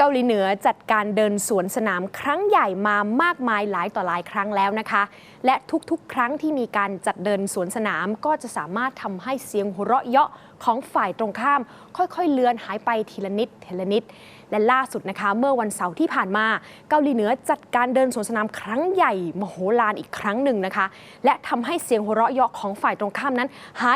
เกาหลีเหนือจัดการเดินสวนสนามครั้งใหญ่มามากมายหลายต่อหลายครั้งแล้วนะคะ และทุกๆ ครั้งที่มีการจัดเดินสวนสนามก็จะสามารถทำให้เสียงหัวเราะเยาะของฝ่ายตรงข้าม ค่อยๆ เลือนหายไปทีละนิดทีละนิด และล่าสุดนะคะ เมื่อวันเสาร์ที่ผ่านมา เกาหลีเหนือจัดการเดินสวนสนามครั้งใหญ่มโหฬารอีกครั้งหนึ่งนะคะ และทำให้เสียงหัวเราะเยาะของฝ่ายตรงข้ามนั้น หา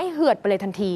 ยเหือดไปเลยทันที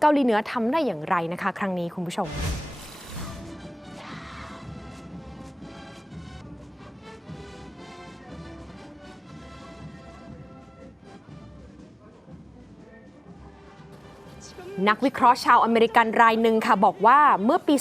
เกาหลีเหนือทำได้อย่างไรนะคะ ครั้งนี้คุณผู้ชม นักวิเคราะห์ชาวอเมริกันรายหนึ่งค่ะบอกว่าเมื่อปี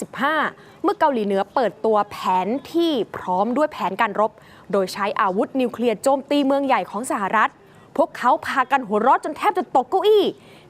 2555 เมื่อเกาหลีเหนือเปิดตัวแผนที่พร้อมด้วยแผนการรบ โดยใช้อาวุธนิวเคลียร์โจมตีเมืองใหญ่ของสหรัฐ พวกเขาพากันหัวเราะจนแทบจะตกเก้าอี้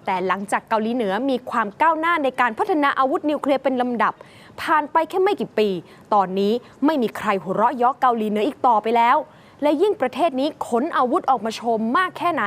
แต่หลังจากเกาหลีเหนือมีความก้าวหน้าในการพัฒนาอาวุธนิวเคลียร์เป็นลำดับ ผ่านไปแค่ไม่กี่ปี ตอนนี้ไม่มีใครหัวเราะยาะเกาหลีเหนืออีกต่อไปแล้ว และยิ่งประเทศนี้ขนอาวุธออกมาชมมากแค่ไหน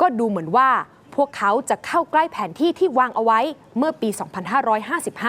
ก็ดูเหมือนว่า พวกเขาจะเข้าใกล้แผนที่ที่วางเอาไว้เมื่อปี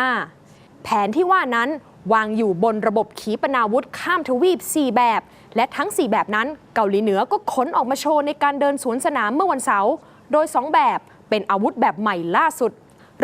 2555 แผนที่ว่านั้นวางอยู่บนระบบขีปนาวุธข้ามทวีป 4 แบบ และทั้ง 4 แบบนั้นเกาหลีเหนือก็ขนออกมาโชว์ในการเดินสวนสนามเมื่อวันเสาร์ โดย 2 แบบเป็นอาวุธแบบใหม่ล่าสุด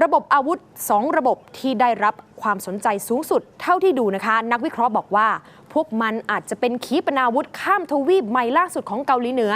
ระบบอาวุธ 2 ระบบที่ได้รับความสนใจสูงสุด เท่าที่ดูนะคะ นักวิเคราะห์บอกว่า พวกมันอาจจะเป็นขีปนาวุธข้ามทวีปใหม่ล่าสุดของเกาหลีเหนือ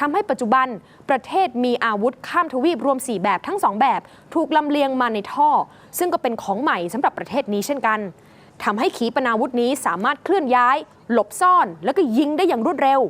ทำให้ปัจจุบันประเทศมีอาวุธข้ามทวีปรวม 4 แบบทั้ง 2 แบบ ถูกลำเลียงมาในท่อ ซึ่งก็เป็นของใหม่สำหรับประเทศนี้เช่นกันทำให้ขีปนาวุธนี้สามารถเคลื่อนย้าย หลบซ่อน แล้วก็ยิงได้อย่างรวดเร็ว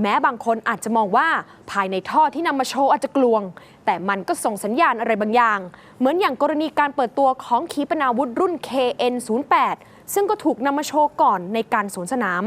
แม้บางคนอาจจะมองว่าภายในท่อที่นำมาโชว์อาจจะกลวง แต่มันก็ส่งสัญญาณอะไรบางอย่าง เหมือนอย่างกรณีการเปิดตัวของขีปนาวุธรุ่น KN08 ซึ่งก็ถูกนำมาโชว์ก่อนในการสวนสนาม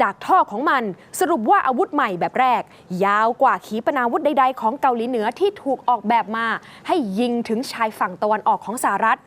จากท่อของมันสรุปว่าอาวุธใหม่แบบแรก ยาวกว่าขีปนาวุธใดๆ ของเกาหลีเหนือที่ถูกออกแบบมา ให้ยิงถึงชายฝั่งตะวันออกของสหรัฐ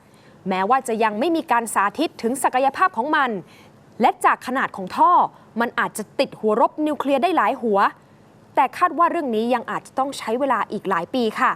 แม้ว่าจะยังไม่มีการสาธิตถึงศักยภาพของมัน และจากขนาดของท่อ มันอาจจะติดหัวรบนิวเคลียร์ได้หลายหัว แต่คาดว่าเรื่องนี้ยังอาจจะต้องใช้เวลาอีกหลายปีค่ะ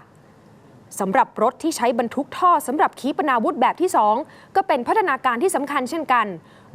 สำหรับรถที่ใช้บรรทุกท่อสำหรับขีปนาวุธแบบที่ 2 ก็เป็นพัฒนาการที่สำคัญเช่นกัน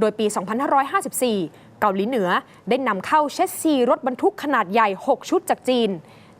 โดยปี 2554 เกาหลีเหนือได้นำเข้าเชสซีรถบรรทุกขนาดใหญ่ 6 ชุดจากจีน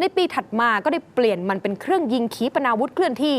ในปีถัดมาก็ได้เปลี่ยนมันเป็นเครื่องยิงขีปนาวุธเคลื่อนที่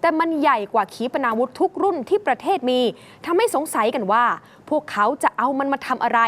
แต่มันใหญ่กว่าขีปนาวุธทุกรุ่นที่ประเทศมีทำให้สงสัยกันว่า พวกเขาจะเอามันมาทำอะไร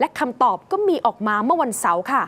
และคำตอบก็มีออกมาเมื่อวันเสาร์ค่ะ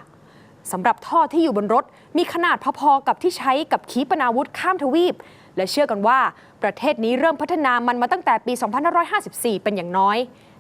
สำหรับท่อที่อยู่บนรถมีขนาดพอๆกับที่ใช้กับขีปนาวุธข้ามทวีป และเชื่อกันว่าประเทศนี้เริ่มพัฒนามันมาตั้งแต่ปี 2554 เป็นอย่างน้อย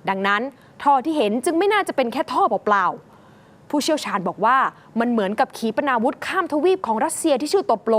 ดังนั้นท่อที่เห็นจึงไม่น่าจะเป็นแค่ท่อเปล่าๆผู้เชี่ยวชาญบอกว่ามันเหมือนกับขีปนาวุธข้ามทวีปของรัสเซียที่ชื่อโตโปร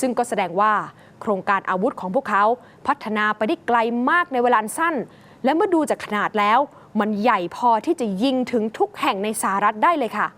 ซึ่งก็แสดงว่า โครงการอาวุธของพวกเขา พัฒนาไปได้ไกลมากในเวลาสั้น และเมื่อดูจากขนาดแล้ว มันใหญ่พอที่จะยิงถึงทุกแห่งในสหรัฐได้เลยค่ะ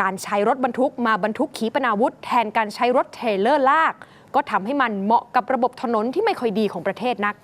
การใช้รถบรรทุกมาบรรทุกขีปนาวุธ แทนการใช้รถเทรลเลอร์ลาก ก็ทำให้มันเหมาะกับระบบถนนที่ไม่ค่อยดีของประเทศนัก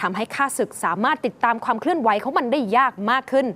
ทำให้ข้าศึกสามารถติดตามความเคลื่อนไหวของมันได้ยากมากขึ้น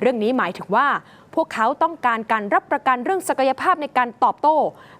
เรื่องนี้หมายถึงว่าพวกเขาต้องการการรับประกันเรื่องศักยภาพในการตอบโต้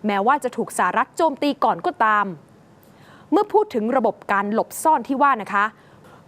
แม้ว่าจะถูกสหรัฐโจมตีก่อนก็ตาม เมื่อพูดถึงระบบการหลบซ่อนที่ว่านะคะ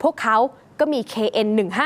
พวกเขาก็มี KN15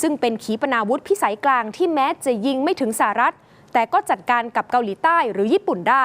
ซึ่งเป็นขีปนาวุธพิสัยกลางที่แม้จะยิงไม่ถึงสหรัฐ แต่ก็จัดการกับเกาหลีใต้หรือญี่ปุ่นได้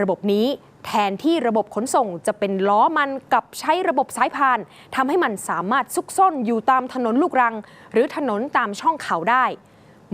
ระบบนี้แทนที่ระบบขนส่งจะเป็นล้อมันกับใช้ระบบสายพานทำให้มันสามารถซุกซ่อนอยู่ตามถนนลูกรัง หรือถนนตามช่องเขาได้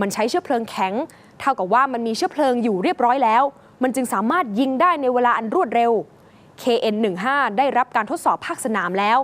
มันใช้เชื้อเพลิงแข็ง เท่ากับว่ามันมีเชื้อเพลิงอยู่เรียบร้อยแล้ว มันจึงสามารถยิงได้ในเวลาอันรวดเร็ว KN15 ได้รับการทดสอบภาคสนามแล้ว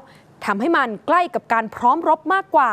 ทำให้มันใกล้กับการพร้อมรบมากกว่า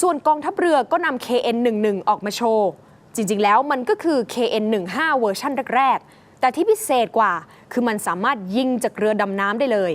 ส่วนกองทัพเรือก็นำ KN11 ออกมาโชว์ จริง ๆ แล้วมันก็คือ KN15 เวอร์ชันแรก ๆ แต่ที่พิเศษกว่า คือมันสามารถยิงจากเรือดำน้ำได้เลย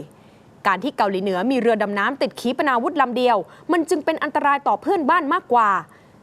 การที่เกาหลีเหนือมีเรือดำน้ำติดขีปนาวุธลำเดียว มันจึงเป็นอันตรายต่อเพื่อนบ้านมากกว่า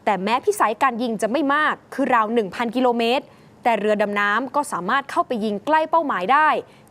แต่แม้พิสัยการยิงจะไม่มาก คือราว 1,000 กิโลเมตร แต่เรือดำน้ำก็สามารถเข้าไปยิงใกล้เป้าหมายได้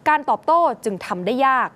การตอบโต้จึงทำได้ยาก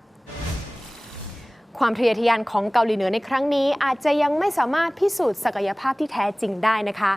ความทะเยอทะยานของเกาหลีเหนือในครั้งนี้ อาจจะยังไม่สามารถพิสูจน์ศักยภาพที่แท้จริงได้นะคะ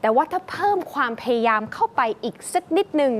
แต่ว่าถ้าเพิ่มความพยายามเข้าไปอีกสักนิดหนึ่ง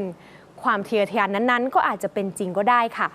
ความทะเยอทะยานนั้นๆ ก็อาจจะเป็นจริงก็ได้ค่ะ